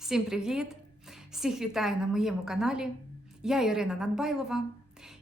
Всім привіт! Всіх вітаю на моєму каналі. Я Ірина Надбайлова,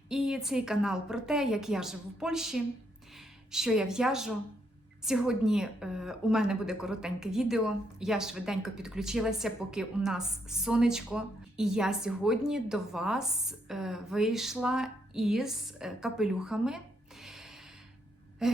і цей канал про те, як я живу в Польщі, що я в'яжу. Сьогодні е, у мене буде коротеньке відео. Я швиденько підключилася, поки у нас сонечко. І я сьогодні до вас е, вийшла із е, капелюхами.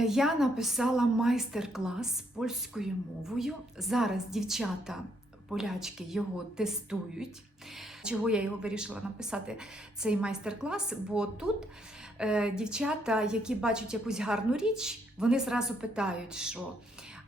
Я написала майстер-клас польською мовою. Зараз дівчата полячки його тестують. Чого я його вирішила написати цей майстер-клас? Бо тут е, дівчата, які бачать якусь гарну річ, вони зразу питають, що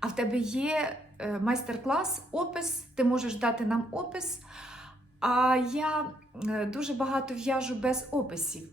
а в тебе є е, майстер-клас, опис, ти можеш дати нам опис. А я е, дуже багато в'яжу без описів.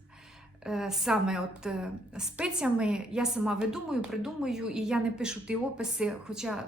Е, Саме от е, спицями я сама видумую, придумую, і я не пишу ті описи, хоча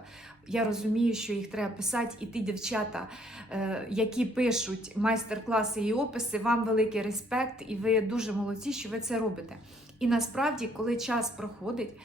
я розумію, що їх треба писати, і ті дівчата, е, які пишуть майстер-класи і описи, вам великий респект, і ви дуже молодці, що ви це робите. І насправді, коли час проходить,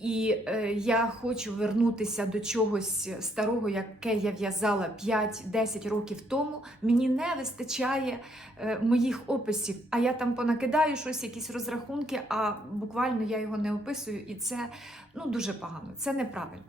і е, я хочу вернутися до чогось старого, яке я в'язала 5-10 років тому, мені не вистачає е, моїх описів. А я там понакидаю щось, якісь розрахунки, а буквально я його не описую, і це ну, дуже погано, це неправильно.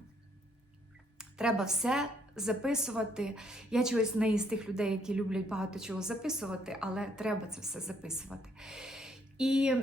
Треба все записувати. Я чогось не із тих людей, які люблять багато чого записувати, але треба це все записувати. І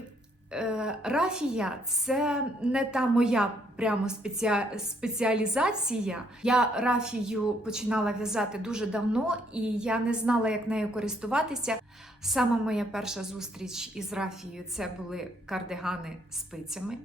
рафія це не та моя прямо спеціа... спеціалізація. Я рафію починала в'язати дуже давно, і я не знала, як нею користуватися. Сама моя перша зустріч із рафією це були кардигани спицями.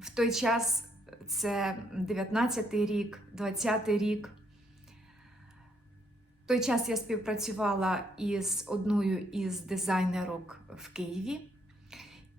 В той час це 19-й рік, 20-й рік. В той час я співпрацювала із одною із дизайнерок в Києві,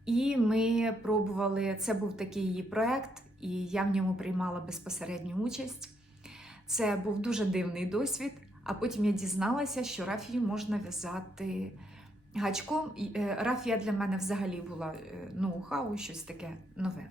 і ми пробували, це був такий її проєкт, і я в ньому приймала безпосередню участь. Це був дуже дивний досвід, а потім я дізналася, що рафію можна в'язати гачком. Е, Рафія для мене взагалі була е, ноу-хау, щось таке нове.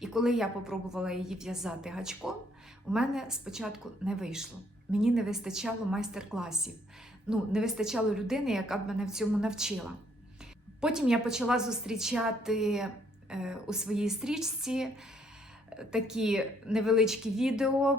І коли я попробувала її в'язати гачком, у мене спочатку не вийшло. Мені не вистачало майстер-класів. Ну, не вистачало людини, яка б мене в цьому навчила. Потім я почала зустрічати е, у своїй стрічці е, такі невеличкі відео,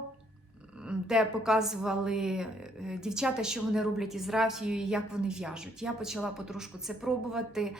де показували е, дівчата, що вони роблять із рафією, як вони в'яжуть. Я почала потрошку це пробувати.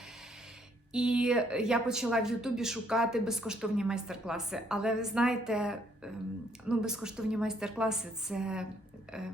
І я почала в Ютубі шукати безкоштовні майстер-класи. Але ви знаєте, ем, ну, безкоштовні майстер-класи це е,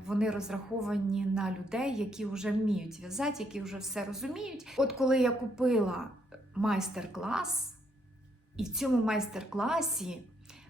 вони розраховані на людей, які вже вміють в'язати, які вже все розуміють. От коли я купила майстер-клас, і в цьому майстер-класі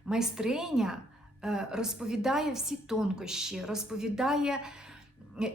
майстриня е, розповідає всі тонкощі, розповідає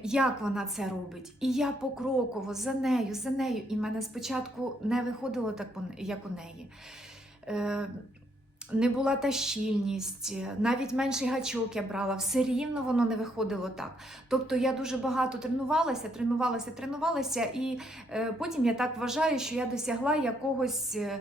як вона це робить. І я покроково за нею, за нею. І мене спочатку не виходило так, як у неї. Е, не була та щільність, навіть менший гачок я брала, все рівно воно не виходило так. Тобто я дуже багато тренувалася, тренувалася, тренувалася, і е, потім я так вважаю, що я досягла якогось е,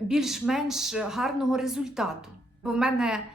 більш-менш гарного результату. Бо в мене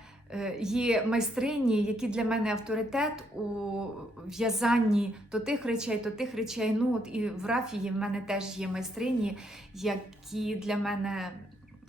Є майстрині, які для мене авторитет у в'язанні то тих речей, то тих речей. Ну от і в рафії в мене теж є майстрині, які для мене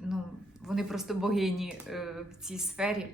ну, вони просто богині е, в цій сфері.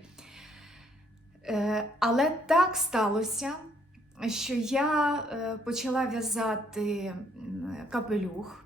Е, Але так сталося, що я е, почала в'язати капелюх.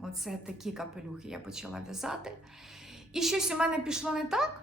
Оце такі капелюхи я почала в'язати. І щось у мене пішло не так.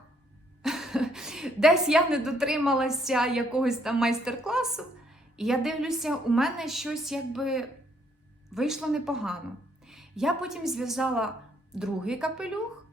Десь я не дотрималася якогось там майстер-класу, і я дивлюся, у мене щось якби вийшло непогано. Я потім зв'язала другий капелюх,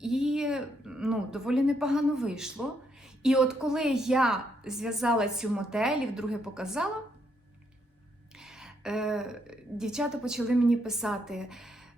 і ну, доволі непогано вийшло. І от коли я зв'язала цю модель і вдруге показала, е, дівчата почали мені писати,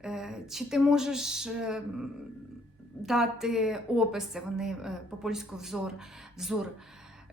е, чи ти можеш. Е, дати описи, вони е, по польську взор, взор.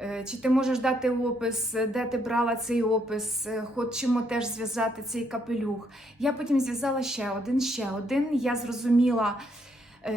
Е, Чи ти можеш дати опис, де ти брала цей опис, Е, хочемо теж зв'язати цей капелюх. Я потім зв'язала ще один, ще один. Я зрозуміла,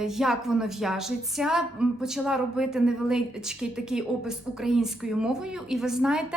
як воно в'яжеться. Почала робити невеличкий такий опис українською мовою, і ви знаєте,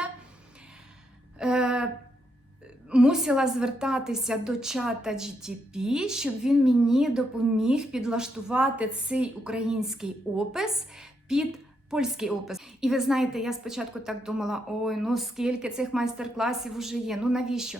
мусила звертатися до чата GTP, щоб він мені допоміг підлаштувати цей український опис під польський опис. І ви знаєте, я спочатку так думала: ой, ну скільки цих майстер-класів вже є, ну навіщо?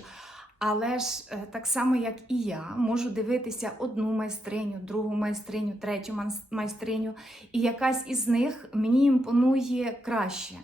Але ж е, так само, як і я, можу дивитися одну майстриню, другу майстриню, третю майстриню, і якась із них мені імпонує краще,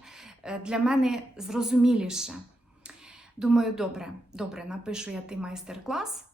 е, для мене зрозуміліше. Думаю, добре, добре, напишу я той майстер-клас.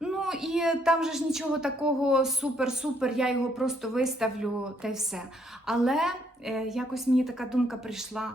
Ну і там же ж нічого такого супер-супер, я його просто виставлю та й все. Але е, якось мені така думка прийшла.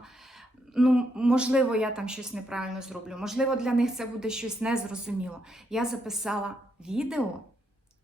Ну, можливо, я там щось неправильно зроблю, можливо, для них це буде щось незрозуміло. Я записала відео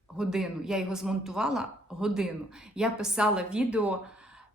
годину, я його змонтувала годину. Я писала відео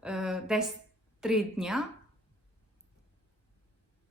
е, десь три дня.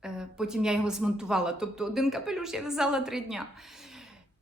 Е, Потім я його змонтувала. Тобто один капелюш я в'язала три дня.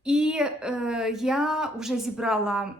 І е, я вже зібрала.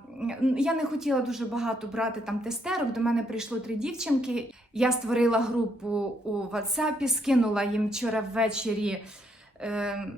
Я не хотіла дуже багато брати там тестерок. До мене прийшло три дівчинки. Я створила групу у WhatsApp, скинула їм вчора ввечері е,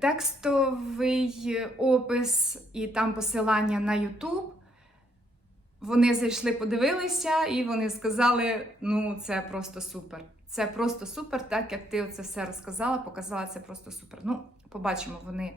текстовий опис і там посилання на YouTube. Вони зайшли, подивилися, і вони сказали: ну, це просто супер. Це просто супер, так як ти це все розказала, показала, це просто супер. Ну, побачимо, вони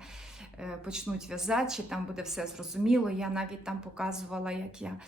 е, почнуть в'язати, чи там буде все зрозуміло. Я навіть там показувала, як я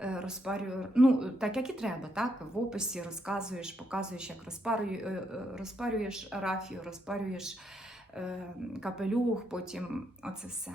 е, розпарюю, ну, так як і треба, так? В описі розказуєш, показуєш, як розпарюю, е, розпарюєш рафію, розпарюєш капелюх, потім оце все.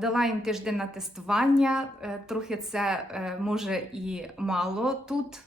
Дала їм тиждень на тестування. Трохи це може і мало тут.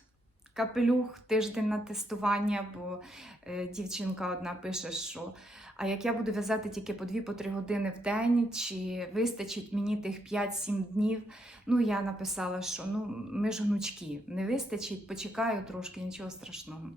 Капелюх тиждень на тестування, бо е, дівчинка одна пише, що а як я буду в'язати тільки по 2-3 години в день, чи вистачить мені тих 5-7 днів. Ну, я написала, що ну, ми ж гнучки, не вистачить, почекаю трошки, нічого страшного.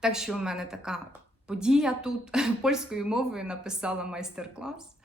Так що у мене така подія тут польською мовою написала майстер-клас,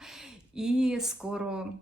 і скоро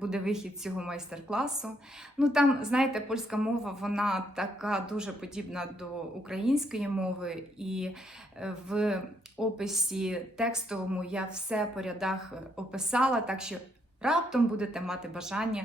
буде вихід цього майстер-класу. Ну там, знаєте, польська мова вона така дуже подібна до української мови, і е, в описі текстовому я все по рядах е, описала, так що раптом будете мати бажання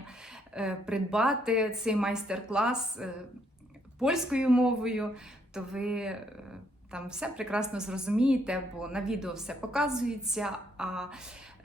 е, придбати цей майстер-клас е, польською мовою, то ви е, там все прекрасно зрозумієте, бо на відео все показується. а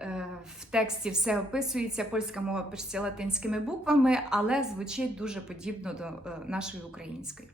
Е, В тексті все описується, польська мова пишеться латинськими буквами, але звучить дуже подібно до е, нашої української.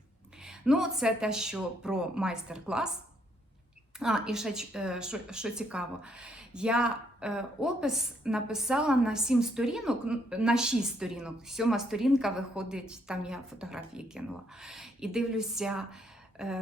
Ну, це те, що про майстер-клас. А, і ще е, що, цікаво, я е, опис написала на 7 сторінок, на 6 сторінок. Сьома сторінка виходить, там я фотографії кинула. І дивлюся,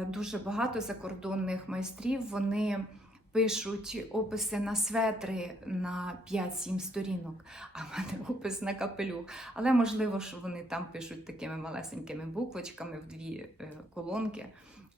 дуже багато закордонних майстрів. Вони пишуть описи на светри на 5-7 сторінок, а в мене опис на капелюх. Але можливо, що вони там пишуть такими малесенькими буквочками в дві е, колонки,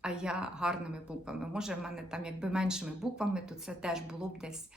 а я гарними буквами. Може, в мене там якби меншими буквами, то це теж було б десь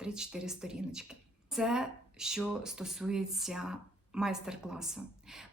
3-4 сторіночки. Це що стосується майстер-класу.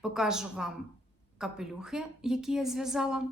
Покажу вам капелюхи, які я зв'язала.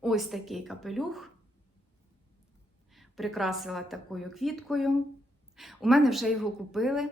Ось такий капелюх. Прикрасила такою квіткою. У мене вже його купили.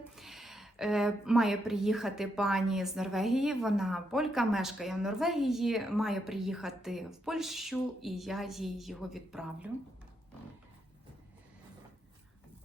Е, Має приїхати пані з Норвегії. Вона полька, мешкає в Норвегії, має приїхати в Польщу, і я їй його відправлю.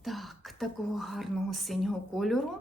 Так, такого гарного синього кольору.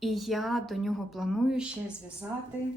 І я до нього планую ще зв'язати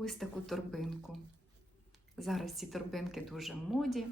ось таку торбинку. Зараз ці торбинки дуже в моді.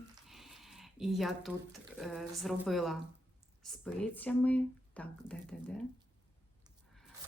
І я тут е, зробила спицями. Так, де, де, де?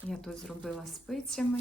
Я тут зробила спицями.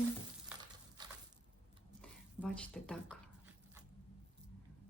Бачите, так.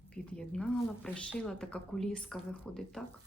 Під'єднала, пришила, така куліска виходить, так?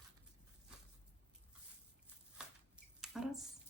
Раз.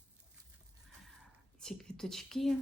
Ці квіточки.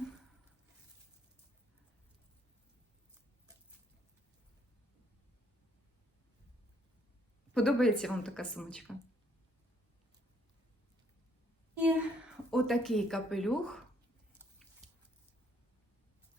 Подобається вам така сумочка? І отакий капелюх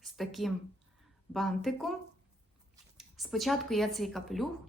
з таким бантиком. Спочатку я цей капелюх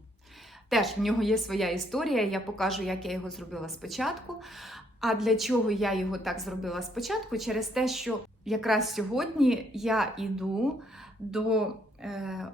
Теж в нього є своя історія. Я покажу, як я його зробила спочатку. А для чого я його так зробила спочатку? Через те, що якраз сьогодні я йду до, е,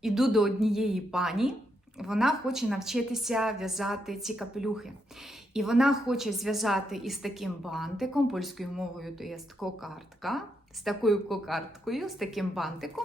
іду до однієї пані. Вона хоче навчитися в'язати ці капелюхи. І вона хоче зв'язати із таким бантиком, польською мовою, то є кокартка, з такою кокарткою, з таким бантиком.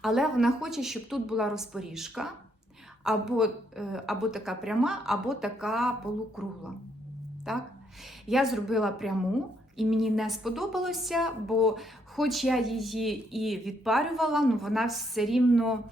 Але вона хоче, щоб тут була розпоріжка, або, е, або така пряма, або така полукругла. Так? Я зробила пряму, і мені не сподобалося, бо хоч я її і відпарювала, ну вона все рівно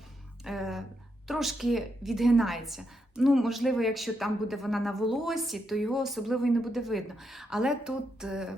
е, трошки відгинається. Ну, можливо, якщо там буде вона на волосі, то його особливо і не буде видно. Але тут е,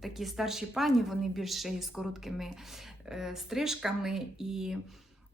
такі старші пані, вони більше із короткими е, стрижками, і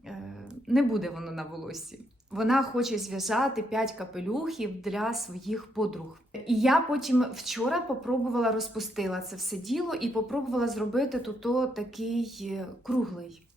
е, не буде воно на волосі. Вона хоче зв'язати 5 капелюхів для своїх подруг. І я потім вчора попробувала розпустила це все діло і попробувала зробити тут такий е, круглий.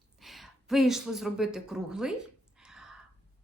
Вийшло зробити круглий,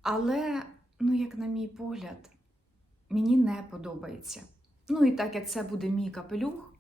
але, ну, як на мій погляд, мені не подобається. Ну і так як це буде мій капелюх,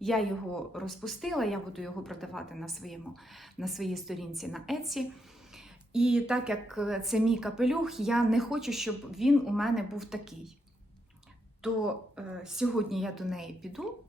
я його розпустила, я буду його продавати на, своєму, на своїй сторінці на Etsy. І так як це мій капелюх, я не хочу, щоб він у мене був такий. То е, сьогодні я до неї піду.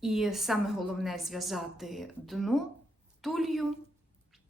І саме головне зв'язати дно тулью.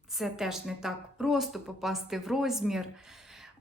Це теж не так просто попасти в розмір.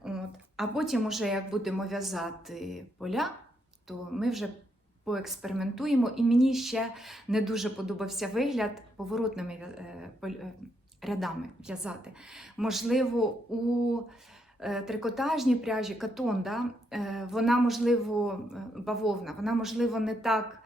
От. А потім, уже як будемо в'язати поля, то ми вже поекспериментуємо. І мені ще не дуже подобався вигляд поворотними е, е, рядами в'язати. Можливо, у е, трикотажній пряжі катон, да, вона, можливо, бавовна, вона, можливо, не так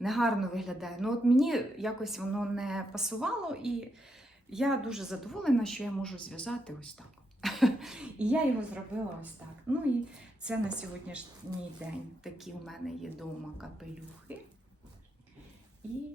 негарно виглядає. Ну, от мені якось воно не пасувало, і я дуже задоволена, що я можу зв'язати ось так. І я його зробила ось так. Ну і це на сьогоднішній день. Такі у мене є вдома капелюхи. І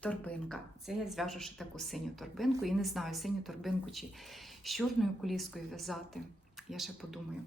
торбинка. Це я зв'яжу ще таку синю торбинку. І не знаю, синю торбинку чи з чорною коліскою в'язати. Я ще подумаю.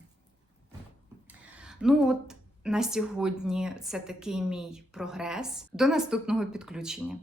Ну, от на сьогодні це такий мій прогрес. До наступного підключення.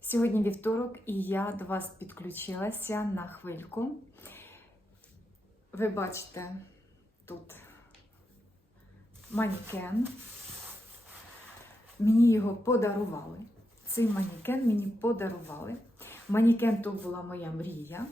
Сьогодні вівторок, і я до вас підключилася на хвильку. Ви бачите тут манікен. Мені його подарували. Цей манікен мені подарували. Манікен то була моя мрія.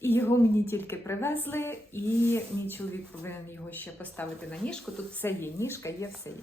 І його мені тільки привезли, і мій чоловік повинен його ще поставити на ніжку. Тут все є, ніжка є, все є.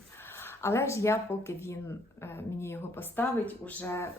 Але ж я, поки він е, мені його поставить, уже е,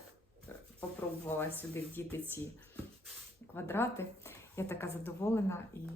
попробувала сюди вдіти ці квадрати. Я така задоволена і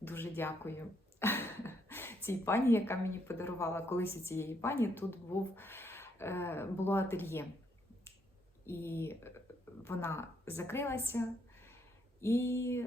дуже дякую цій пані, яка мені подарувала. Колись у цієї пані тут був, е, було ательє. І вона закрилася і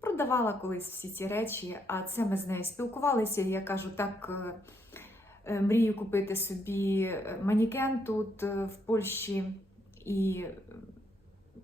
продавала колись всі ці речі. А це ми з нею спілкувалися. І я кажу, так е, е, мрію купити собі манікен тут в Польщі і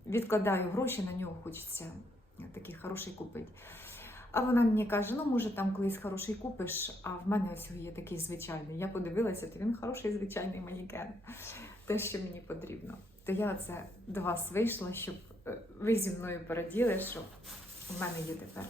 відкладаю гроші на нього, хочеться такий хороший купити. А вона мені каже: ну, може, там колись хороший купиш, а в мене ось є такий звичайний. Я подивилася, то він хороший звичайний манікен. Те, що мені потрібно. То я це до вас вийшла, щоб е, ви зі мною пораділи, що в мене є тепер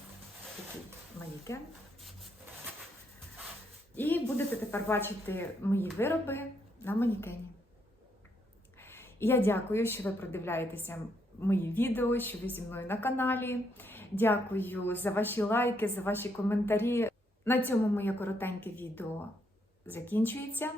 такий манікен. І будете тепер бачити мої вироби на манікені. І я дякую, що ви продивляєтеся мої відео, що ви зі мною на каналі. Дякую за ваші лайки, за ваші коментарі. На цьому моє коротеньке відео закінчується.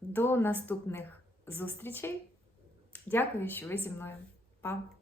До наступних зустрічей. Дякую, що ви зі мною. Па!